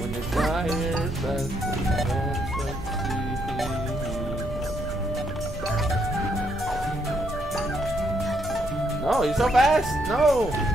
when you're tired, that's No, you're so fast! No!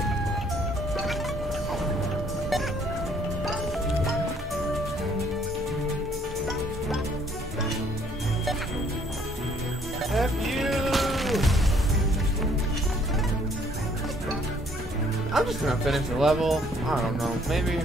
I'm just gonna finish the level. I don't know. Maybe.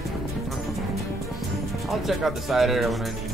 I'll check out the side area when I need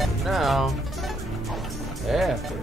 to. Now. After.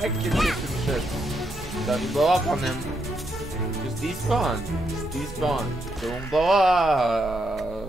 Heck your chicken shit. Don't blow up on them. Just despawn. Just despawn. Don't blow up.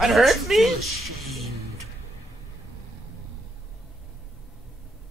That hurts me?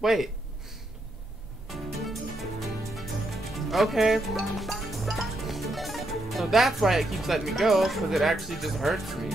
Wait. Okay. So that's why it keeps letting me go, because it actually just hurts me.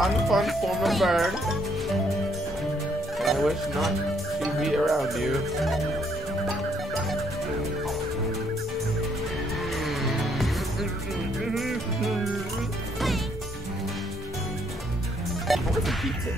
Unfun form of bird. I wish not to be around you. Pizza?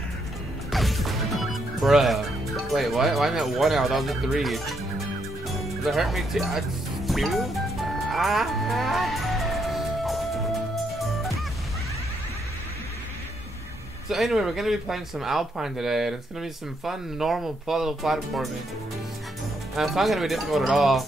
Bruh. Wait, why, why am I at one out? That was a three. Does it hurt me too? That's two? Ah. So anyway, we're gonna be playing some Alpine today, and it's gonna be some fun, normal, little platforming. And it's not gonna be difficult at all.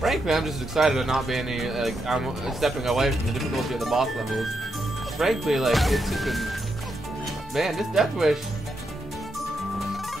Frankly, I'm just excited to not be any, like, I'm stepping away from the difficulty of the boss levels. Frankly, like, it's just been... Man, this Death Wish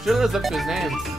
lives up to his name.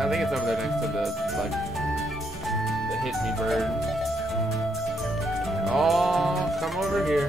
I think it's over there next to the like the hit me bird. Oh, come over here.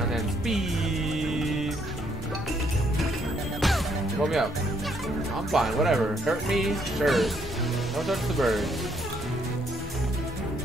And then speed. Blow me up. I'm fine, whatever. Hurt me? Sure. Don't touch the bird.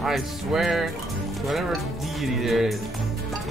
I swear whatever deity there is,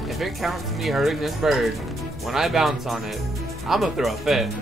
if it counts me hurting this bird when I bounce on it, I'm gonna throw a fit.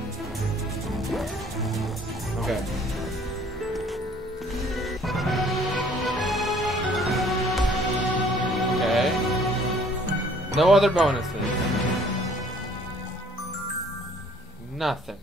No other bonuses. Nothing.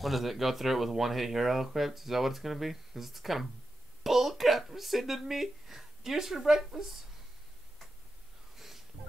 What does it? Go through it with one hit hero equipped? Is that what it's gonna be? Is this kind of bullcrap you're sending me? Gears for breakfast?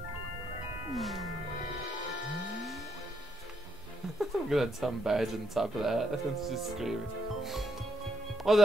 At that dumb badge on top of that. It's just screaming. Hold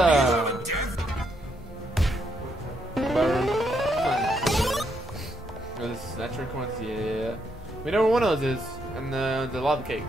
on. Those metric ones, yeah. We know where one of those is, and the the lava cake.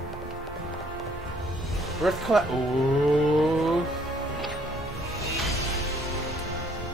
Cla- Ooh.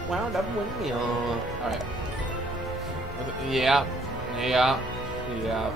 Wound up windmill. Oh, alright. Yeah. Yeah. Yeah.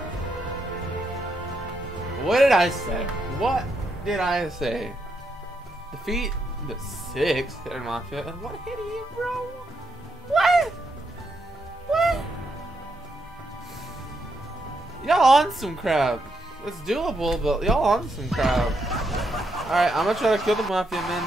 What did I say? What did I say? Defeat the sixth hitter mafia. And what hit you, bro? Y'all on some crap. it's doable, but y'all on some crap. Alright, I'm gonna try to kill the Mafia men.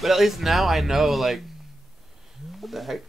But at least now I know, like... What the heck?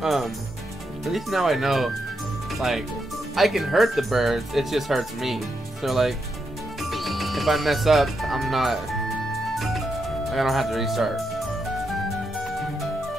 Um, at least now I know, like, I can hurt the birds, it just hurts me. So, like, if I mess up, I'm not, I don't have to restart.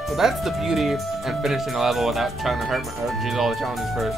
So that's the beauty and finishing a level without trying to hurt my, or do all the challenges first.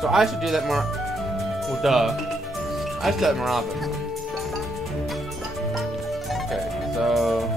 So I should do that more, well, duh. I should do that more often. Okay, so,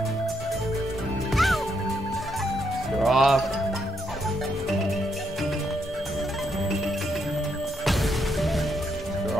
go off.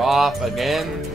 off again.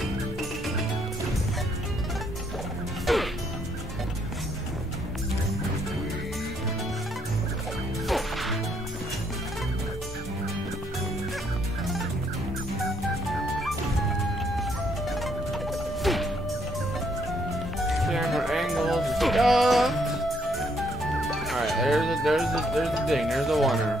There's a there's a there's a ding, there's a oneer.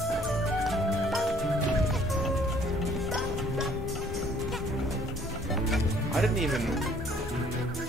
I didn't even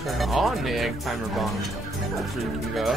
turn on the egg timer bomb. That's where you can go.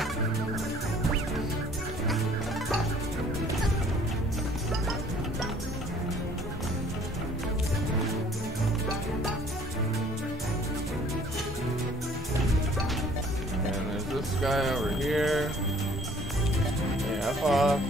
And there's this guy over here. Yeah, F off.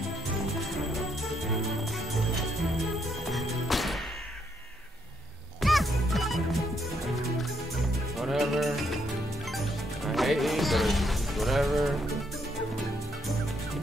whatever.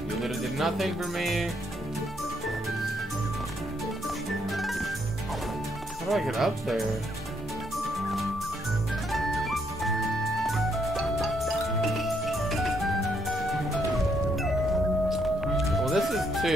You literally did nothing for me. How do I get up there? Two.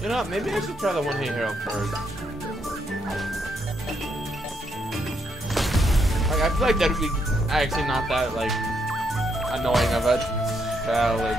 You know? Maybe I should try the one hit hero first. I feel like that would be actually not that, like, annoying of a challenge.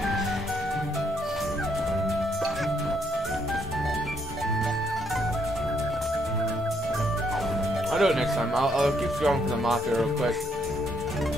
I'll do it next time. I'll, I'll keep going for the Mafia real quick.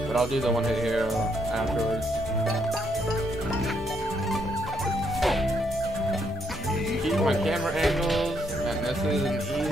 But I'll do the one hit hero afterwards. Keep my camera angles, and this is an easy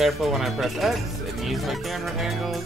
careful when I press X and use my camera angles,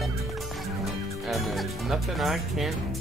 and there's nothing I can't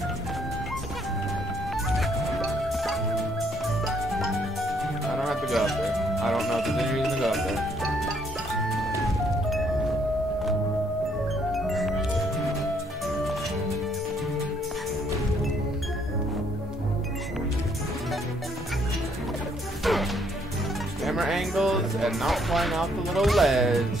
angles and not flying off the little ledge.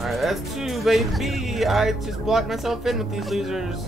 Alright, that's two, baby. I just blocked myself in with these losers.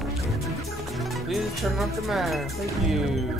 Please turn off the mask. Thank you.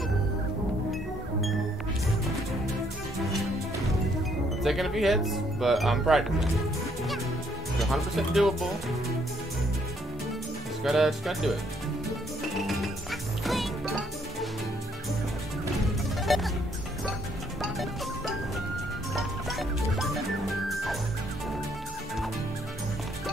I'm taking a few hits, but I'm practicing. It's 100% doable. Just gotta, just gotta do it.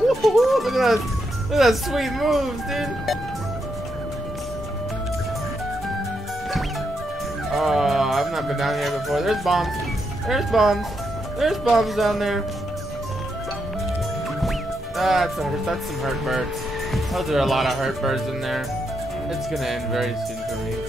Look at that, look at that sweet moves, dude. Oh, I've not been down here before. There's bombs. There's bombs. There's bombs down there. That's that's some hurt birds. Those are a lot of hurt birds in there. It's gonna end very soon for me.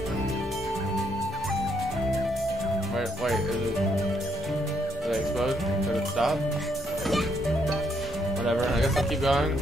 Wait, wait, is it... Did it explode? Did it stop? Whatever, I guess I'll keep going.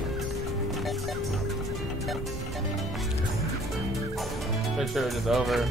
Pretty sure it's over.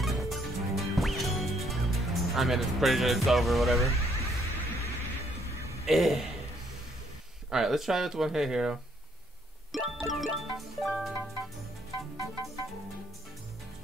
I mean, it's pretty sure it's over, whatever. Eh. Alright, let's try it with one hit hero.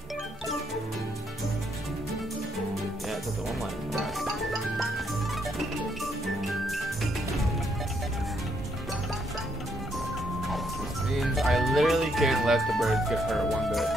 Yeah, This means I literally can't let the birds get hurt one bit.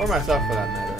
Or myself for that matter.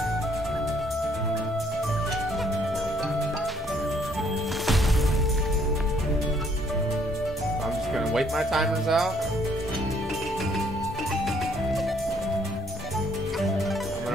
I'm just gonna wait my timers out.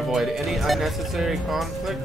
Avoid any unnecessary conflict.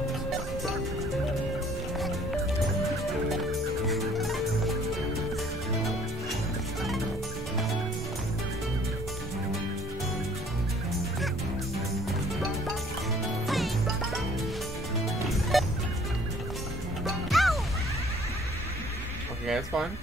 Okay, that's fine.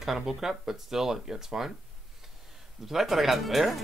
Kind of bullcrap, but still, like, it's fine. The fact that I got there,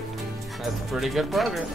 that's pretty good progress.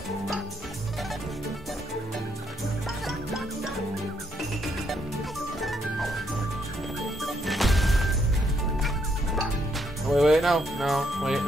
Wait, wait, no, no, wait.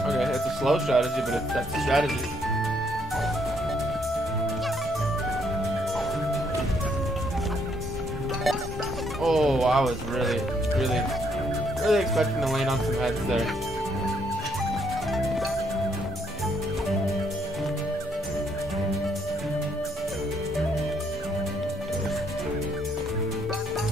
Okay, it's a slow strategy, but that's a strategy. I was really, really, really expecting to land on some heads there.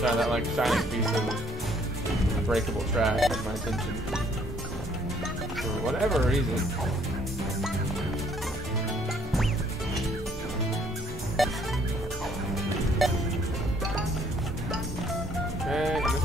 Sorry, that like shining piece of breakable track my attention. For whatever reason.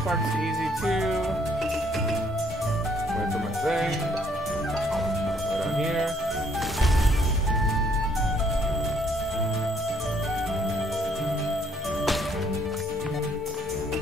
Part's easy too. Wait for my thing. Go down here.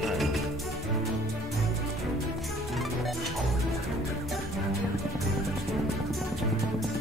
Alright.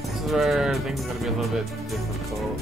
This is where things are gonna be a little bit difficult.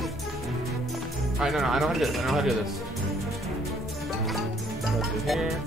Alright, no, no, I know how to do this. I know how to do this. Go through here.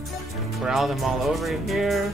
Corral them all over here.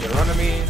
Get a run of me.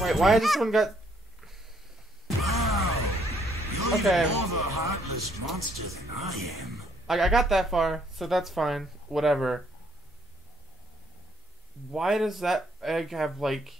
Wait, why this one got... Okay. more of a heartless monster than I am. I, I got that far, so that's fine. Whatever. Why does that egg have, like,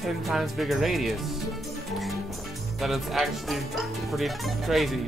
10 times bigger radius? That is actually pretty crazy.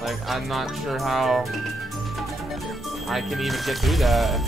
Like, I'm not sure how I can even get through that.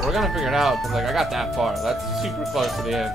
We're gonna figure it out, because, like, I got that far. That's super close to the end.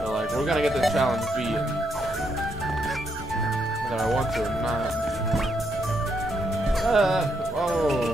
So, like, we're gonna get this challenge beat. Whether I want to or not. Uh, whoa.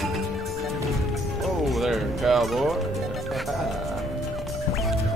Whoa there, cowboy. uh,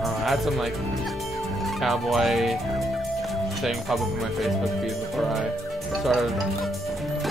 I had some, like, cowboy thing pop up on my Facebook feed before I started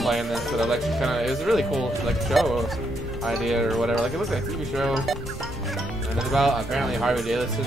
playing this. That I actually kind of, it was a really cool, like, show idea or whatever. Like, it looked like a TV show. And it's about, apparently, Harley Davidson.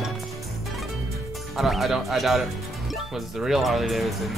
I don't, I don't, I doubt it was the real Harley Davidson.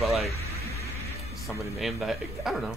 But, like, somebody named that. I don't know.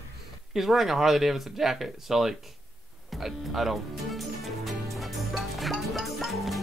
He's wearing a Harley Davidson jacket, so, like, I, I don't.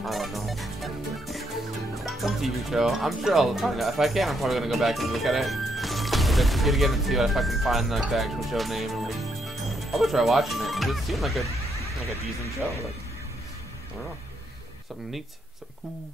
I don't know. Some TV show. I'm sure I'll find out. If I can, I'm probably gonna go back and look at it. Just get again and see if I can find like the actual show name like. I'll try watching it. It seemed like a like a decent show. Like I don't know, something neat, something cool.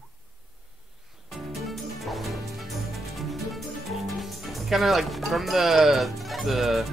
Kind of like from the the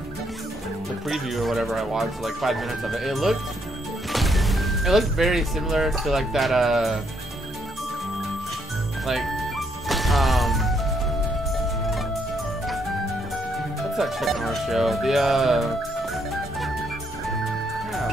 the preview or whatever I watched, like five minutes of it. It looked it looked very similar to like that uh like um What's that Chuck Norris show? The uh. yeah.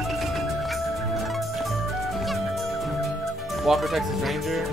Walker Texas Ranger,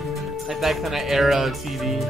like that kind of era of TV.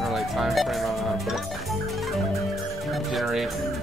Or like time frame, it. Generation.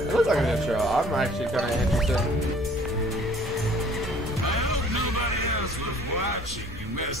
It looks like a good show. I'm actually kind of interested.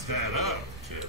That up.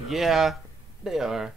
Yeah, they are.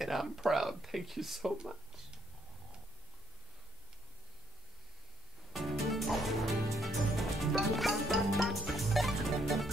And I'm proud. Thank you so much.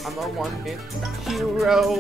I'm a one hit hero.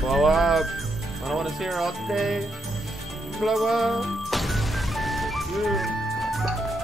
Blow up. I don't want to see her all day. Blow up. Yeah.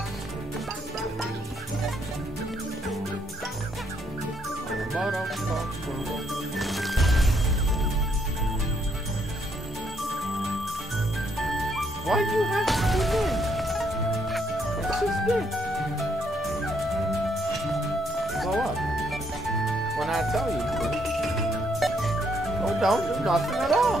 Don't do nothing at all.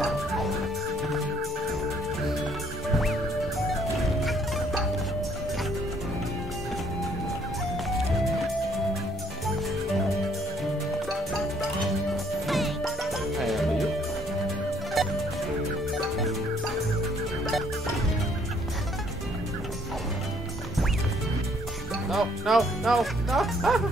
No, no, no, no.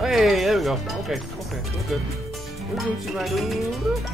hey, there we go. Okay, okay, we're good. We're Gucci, dude.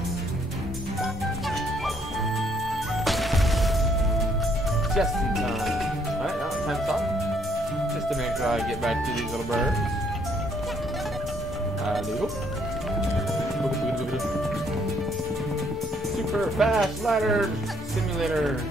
Just in time. Alright, now time's up. Just to make sure I get back to these little birds. Uh, Hello. Super fast ladder simulator.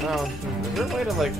Oh, is there a way to like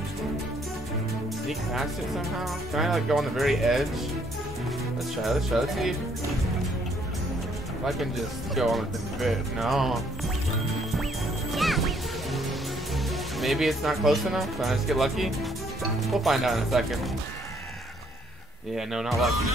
sneak past it somehow? Can I like go on the very edge? Try. Let's try. Let's see if I can just go on with the very. No. Maybe it's not close enough. Can I just get lucky? We'll find out in a second. Yeah, no, not lucky.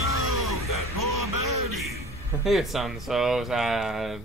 It sounds so sad.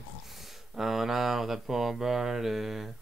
Oh no, that poor birdie.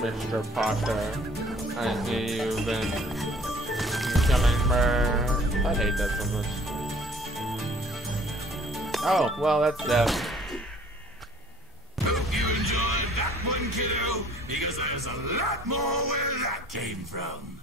Mr. Potter, I see you've been killing birds. I hate that so much. Oh, well, that's death. Hope you enjoyed that one, kiddo, because there's a lot more where that came from.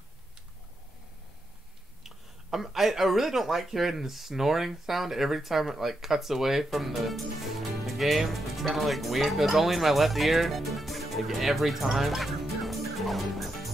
I'm, I, I really don't like hearing the snoring sound every time it like cuts away from the the game. It's kind of like weird. 'cause It's only in my left ear, like every time.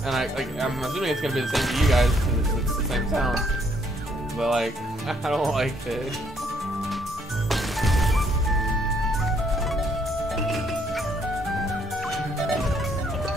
And I like I'm assuming it's gonna be the same for you guys 'cause it's, the same sound. But like I don't like it.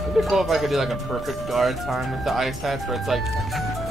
It'd be cool if I could do like a perfect guard time with the ice hats, where it's like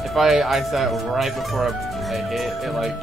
if I ice hat right before a, a hit, it like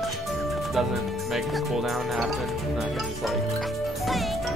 doesn't make the cooldown happen, and I can just like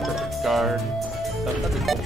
perfect guard. That, that'd be cool.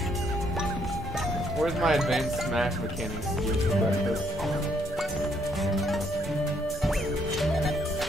Where's my advanced smash mechanics?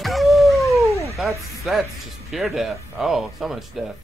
Woo! That's that's just pure death. Oh, so much death.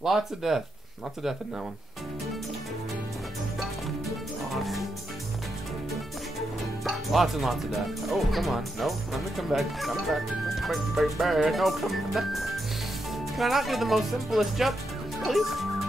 Lots of death. Lots of death in that one. Lots. And lots of death. Oh, come on. No, let me come back. Come back. Back, back. No, come back. Can I not do the most simplest jump, please?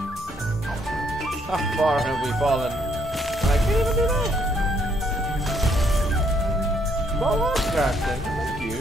How far have we fallen? I can't even do that. Ball on crafting. Thank you.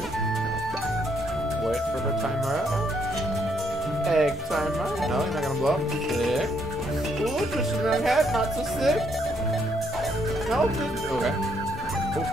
Wait for the timer. Egg timer. No, you're not gonna blow up. Sick. Ooh, Christian Young hat. Not so sick. No, just, okay. Ooh.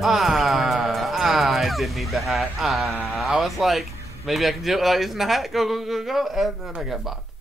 Ah, I didn't need the hat. Ah, I was like, maybe I can do it without using the hat. Go, go, go, go. And then I got bopped.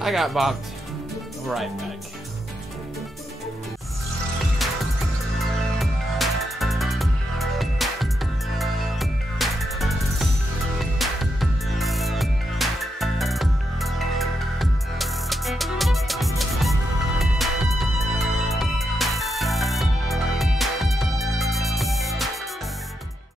I got bopped right back.